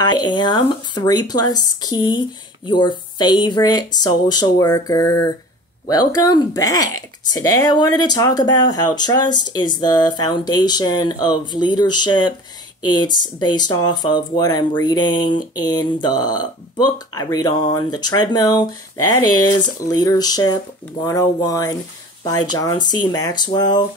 I am 3 Plus Kei, your favorite social worker. Welcome back. Today I wanted to talk about how trust is the foundation of leadership. It's based off of what I'm reading in the book I read on the treadmill. That is Leadership 101 by John C. Maxwell.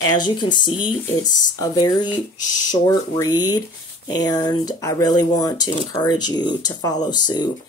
As you can see, it's a very short read and I really want to encourage you to follow suit.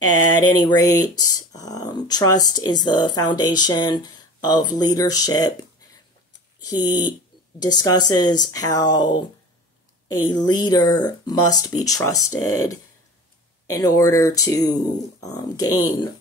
At any rate, um, trust is the foundation of leadership. He discusses how a leader must be trusted in order to um, gain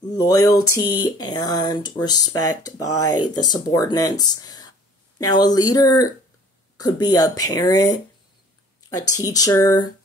loyalty and respect by the subordinates. Now, a leader could be a parent, a teacher,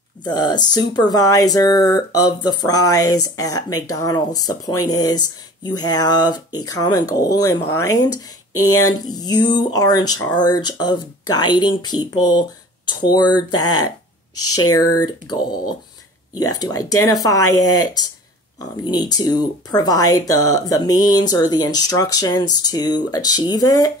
the supervisor of the fries at McDonald's. The point is, you have a common goal in mind and you are in charge of guiding people toward that shared goal. You have to identify it. Um, you need to provide the, the means or the instructions to achieve it.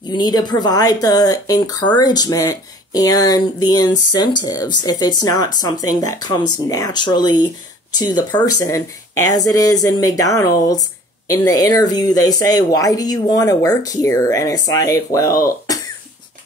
You need to provide the encouragement and the incentives if it's not something that comes naturally to the person, as it is in McDonald's. In the interview, they say, Why do you want to work here? And it's like, Well,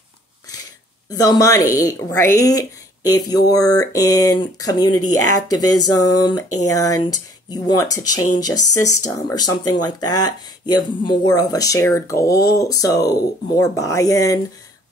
the money, right? If you're in community activism and you want to change a system or something like that, you have more of a shared goal, so more buy in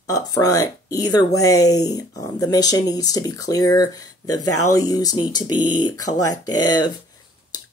up front. Either way, um, the mission needs to be clear, the values need to be collective,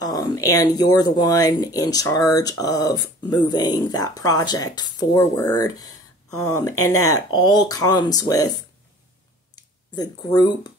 um, and you're the one in charge of moving that project forward. Um, and that all comes with the group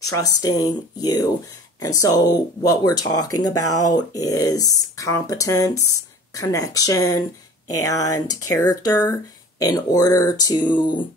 trusting you. And so, what we're talking about is competence, connection, and character in order to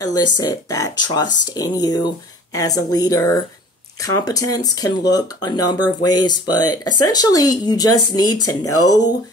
elicit that trust in you as a leader. Competence can look a number of ways, but essentially, you just need to know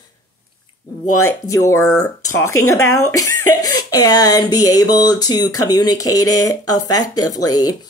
what you're talking about and be able to communicate it effectively.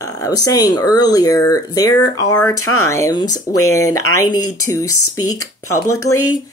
Uh, I was saying earlier, there are times when I need to speak publicly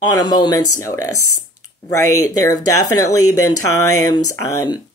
on a moment's notice, right? There have definitely been times I'm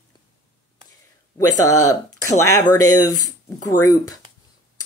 with a collaborative group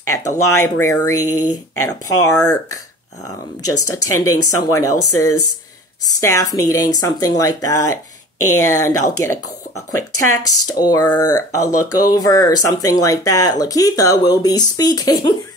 at the library, at a park, um, just attending someone else's staff meeting, something like that. And I'll get a, qu- a quick text or a look over or something like that. Lakitha will be speaking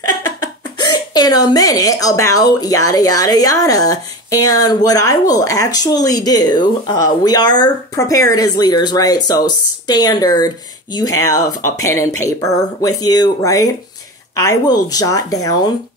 in a minute about yada, yada, yada. And what I will actually do, uh, we are prepared as leaders, right? So standard, you have a pen and paper with you, right? I will jot down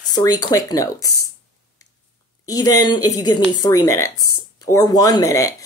three quick notes. Even if you give me three minutes or one minute,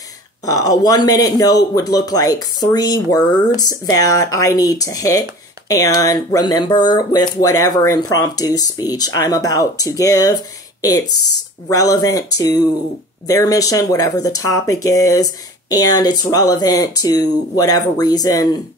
uh, a one minute note would look like three words that I need to hit and remember with whatever impromptu speech I'm about to give. It's relevant to their mission, whatever the topic is, and it's relevant to whatever reason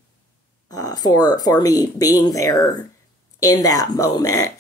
uh, for for me being there in that moment.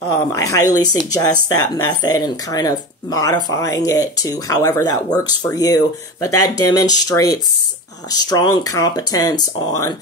Um, I highly suggest that method and kind of modifying it to however that works for you. But that demonstrates uh, strong competence on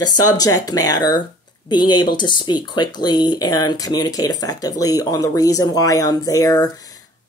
the subject matter, being able to speak quickly and communicate effectively on the reason why I'm there.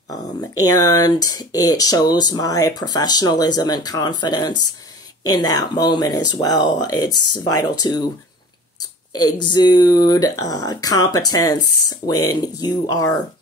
Um, and it shows my professionalism and confidence in that moment as well. It's vital to exude uh, competence when you are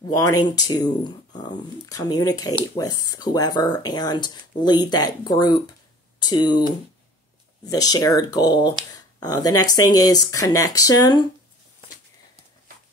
wanting to um, communicate with whoever and lead that group to the shared goal. Uh, the next thing is connection.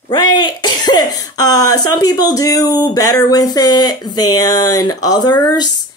Right? uh, some people do better with it than others.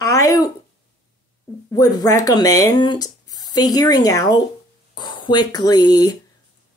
I would recommend figuring out quickly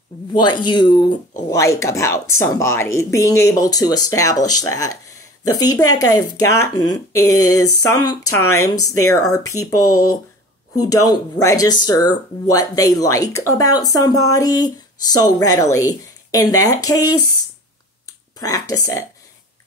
what you like about somebody, being able to establish that. The feedback I've gotten is sometimes there are people who don't register what they like about somebody so readily. In that case, practice it.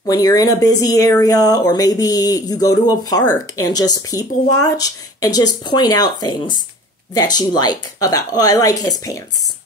When you're in a busy area, or maybe you go to a park and just people watch and just point out things that you like about, oh, I like his pants.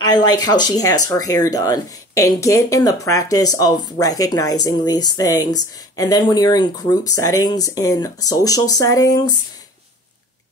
I like how she has her hair done and get in the practice of recognizing these things. And then when you're in group settings, in social settings,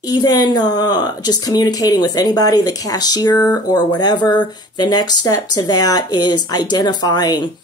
even uh, just communicating with anybody, the cashier or whatever, the next step to that is identifying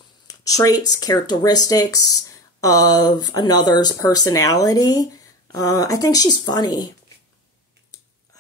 traits, characteristics of another's personality. Uh, I think she's funny.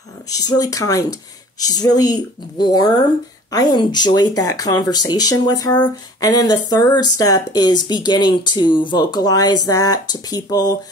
Uh, she's really kind. She's really warm. I enjoyed that conversation with her. And then the third step is beginning to vocalize that to people.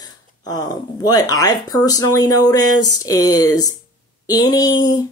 Um, what I've personally noticed is any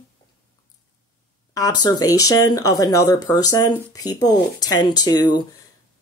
observation of another person, people tend to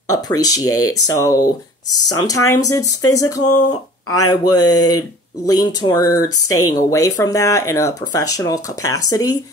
appreciate. So sometimes it's physical. I would lean toward staying away from that in a professional capacity.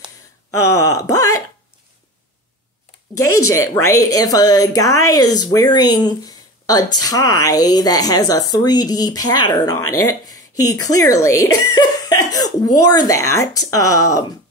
Uh, but gauge it, right? If a guy is wearing a tie that has a 3D pattern on it, he clearly wore that um,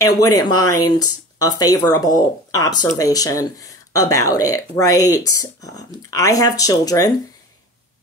and wouldn't mind a favorable observation about it, right? Um, I have children,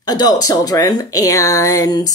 adult children, and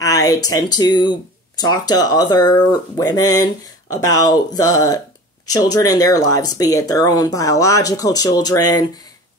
I tend to talk to other women about the children in their lives, be it their own biological children,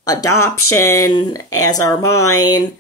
adoption, as are mine,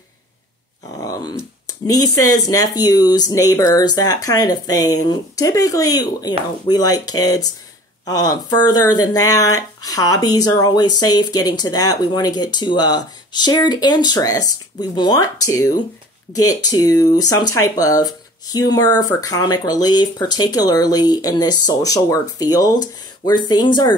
um, nieces, nephews, neighbors, that kind of thing. Typically, you know, we like kids. Um, further than that, hobbies are always safe. Getting to that, we want to get to a shared interest. We want to get to some type of humor for comic relief, particularly in this social work field where things are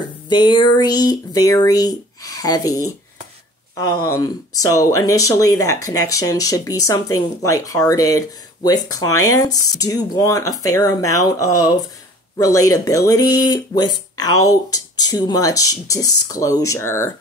very, very heavy. Um, so initially that connection should be something lighthearted with clients. Do want a fair amount of relatability without too much disclosure.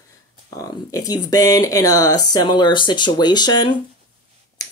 Um, if you've been in a similar situation,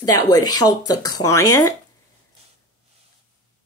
that would help the client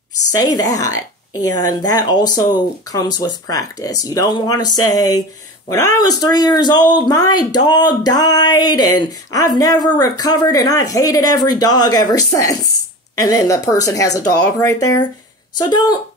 say that and that also comes with practice. You don't want to say, when I was three years old, my dog died and I've never recovered and I've hated every dog ever since. And then the person has a dog right there. So don't,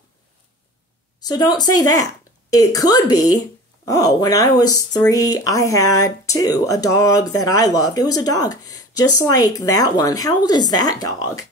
so don't say that. It could be, oh, when I was three, I had two, a dog that I loved. It was a dog, just like that one. How old is that dog?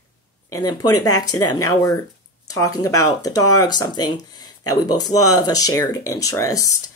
And then put it back to them. Now we're talking about the dog, something that we both love, a shared interest.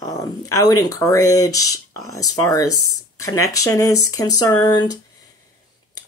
Um, I would encourage, uh, as far as connection is concerned,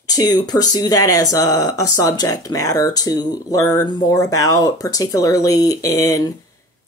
to pursue that as a, a subject matter to learn more about, particularly in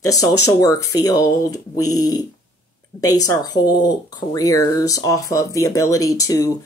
the social work field. We base our whole careers off of the ability to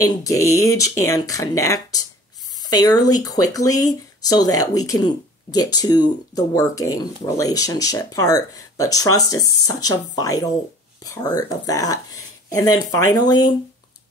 engage and connect fairly quickly so that we can get to the working relationship part. But trust is such a vital part of that. And then finally,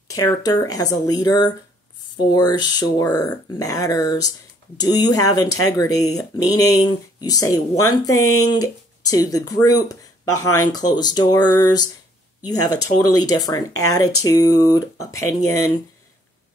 character as a leader for sure matters. Do you have integrity? Meaning you say one thing to the group behind closed doors, you have a totally different attitude, opinion,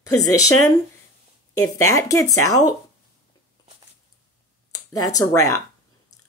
position. If that gets out, that's a wrap.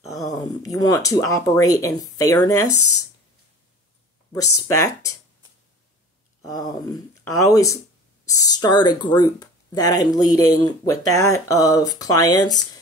Um, you want to operate in fairness, respect. Um, I always start a group that I'm leading with that of clients,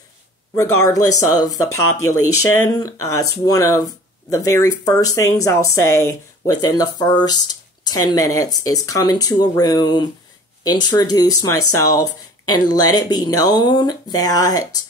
regardless of the population. Uh, it's one of the very first things I'll say within the first 10 minutes is come into a room, introduce myself, and let it be known that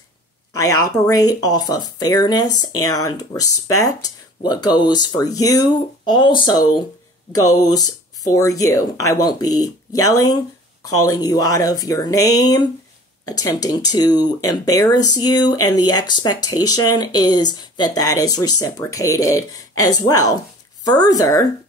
I operate off of fairness and respect. What goes for you also goes for you. I won't be yelling, calling you out of your name, attempting to embarrass you, and the expectation is that that is reciprocated as well. Further,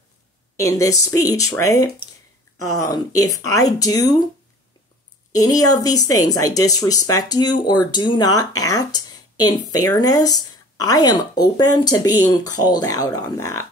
in this speech, right? Um, if I do any of these things, I disrespect you or do not act in fairness, I am open to being called out on that.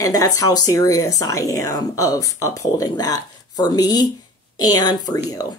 And that's how serious I am of upholding that for me and for you.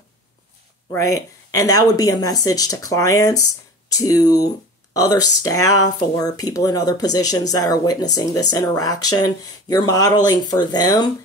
Right? And that would be a message to clients, to other staff or people in other positions that are witnessing this interaction. You're modeling for them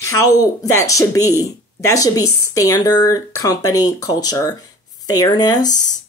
how that should be. That should be standard company culture. Fairness,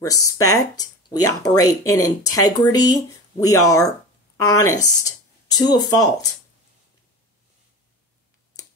respect. We operate in integrity. We are honest to a fault.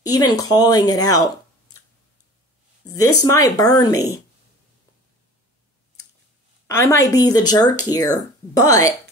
Even calling it out. This might burn me. I might be the jerk here, but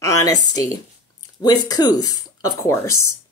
honesty. With couth, of course.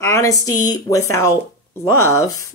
Honesty without love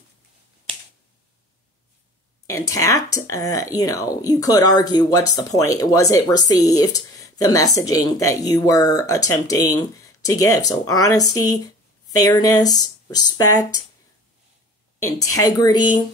and tact, uh, you know, you could argue what's the point? Was it received, the messaging that you were attempting to give? So, honesty, fairness, respect, integrity,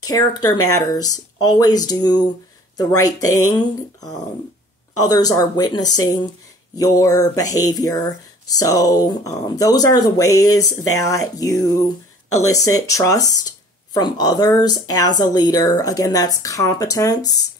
character matters. Always do the right thing. Um, others are witnessing your behavior. So, um, those are the ways that you elicit trust from others as a leader. Again, that's competence,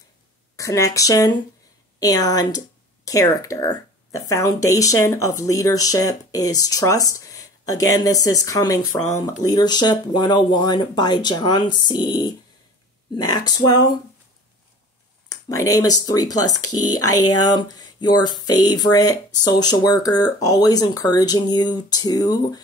connection, and character. The foundation of leadership is trust. Again, this is coming from Leadership 101 by John C. Maxwell. My name is 3 Plus Kei. I am your favorite social worker, always encouraging you to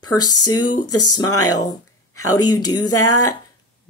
pursue the smile. How do you do that?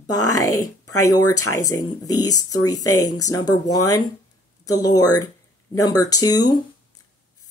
By prioritizing these three things. Number one, the Lord. Number two,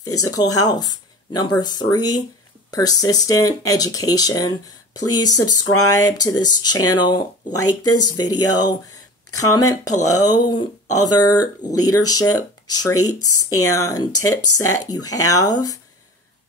physical health. Number three, persistent education. Please subscribe to this channel, like this video, comment below other leadership traits and tips that you have.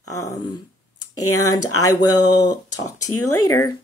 Um, and I will talk to you later.